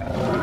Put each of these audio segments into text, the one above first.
Uh...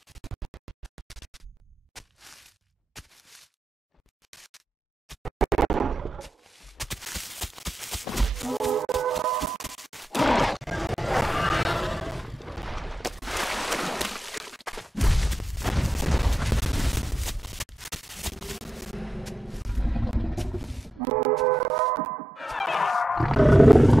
You